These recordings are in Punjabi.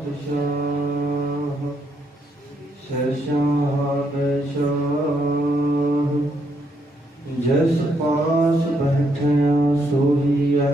ਪਾਤਸ਼ਾਹ ਸ਼ਹਿਨशाह ਬੈਸ਼ਾਹ ਜਿਸ ਪਾਸ ਬੈਠਿਆ ਸੋਹੀਐ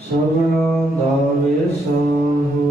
ਸਭਨਾ ਦਾ ਵੇਸਾਹੋ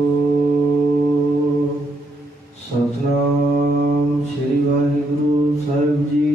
ਸਤਨਾਮ ਸ੍ਰੀ ਵਾਹਿਗੁਰੂ ਸਾਹਿਬ ਜੀ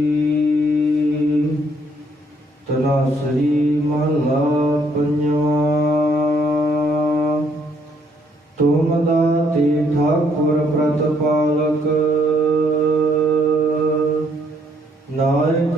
ਤਨਾਸਰੀ ਦਾਤੇ ਠਾਕੁਰ ਪ੍ਰਤਪਾਲਕ। ਨਾਇਕ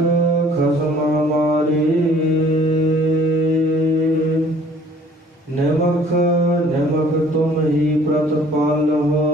ਖਸਮਾ ਮਾਰੀ। ਨਮਕ ਨਿਮਖ ਤੁਮ ਹੀ ਪ੍ਰਤਪਾਲਹੁ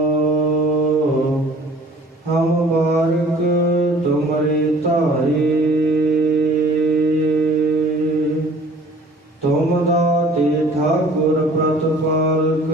ਹਮ ਬਾਰਕ ਤੁਮਰੇ ਧਾਰੇ। ਤੁਮ ਦਾਤੇ ਠਾਕੁਰ ਪ੍ਰਤਪਾਲਕ।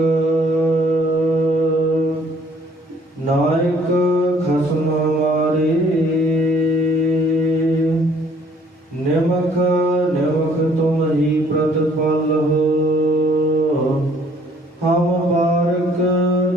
ਨਾਇਕ ਖਸਮ ਮਾਰੇ। ਨਿਮਖ ਨਿਮਖ ਤੁਮ ਹੀ ਪ੍ਰਤਪਾਲਹੁ ਹਮ ਬਾਰਕ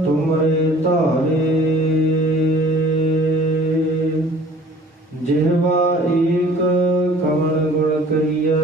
ਤੁਮਰੇ ਧਾਰੇ। ਜਿਹਵਾ ਏਕ ਕਮਲ ਗੁਣ ਕਰੀਐ।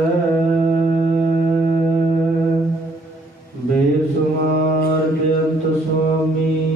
ਬੇਸੁਮਾਰ ਬੇਅੰਤ ਸੁਆਮੀ।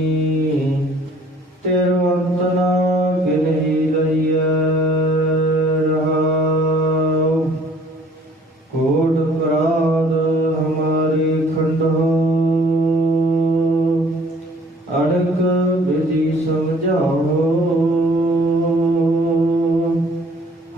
ਅੜਕ ਵਿਧੀ ਸਮਝਾਓ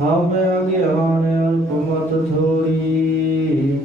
ਹਮ ਅਗਿਆਨ ਅਲਪ ਥੋਰੀ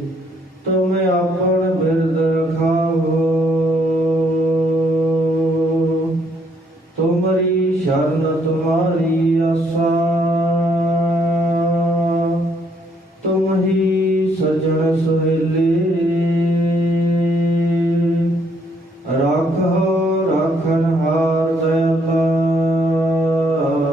ਤੁਮ ਆਪਣ ਬਿਰਦ ਰਖਾਓ ਤੁਮਰੀ ਸ਼ਰਨ ਤੁਮਾਰੀ ਆਸਾ। ਤੁਮ ਹੀ ਸਜਣ ਸੁਹੇਲੇ।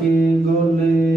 ਕੀ ਗੋਲੇ?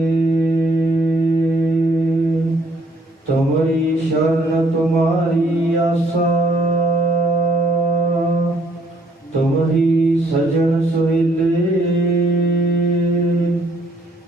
ਤੁਮਰੀ ਸ਼ਰਨ, ਤੁਮਾਰੀ ਆਸਾ। ਤੁਮ ਸਜਣ ਸੁਹੇਲੇ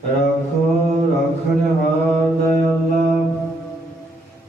ਰਾਖੋ ਰਾਖਨ ਹਾਰ ਦਇਆਲਾ।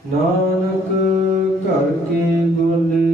ਨਾਨਕ ਘਰ ਕੀ ਗੋਲੇ?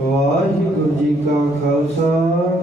ਵਾਹਿਗੁਰੂ ਜੀ ਕਾ ਖਾਲਸਾ।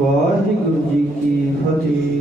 ਵਾਹਿਗੁਰੂ ਜੀ ਕੀ ਫਤਿਹ।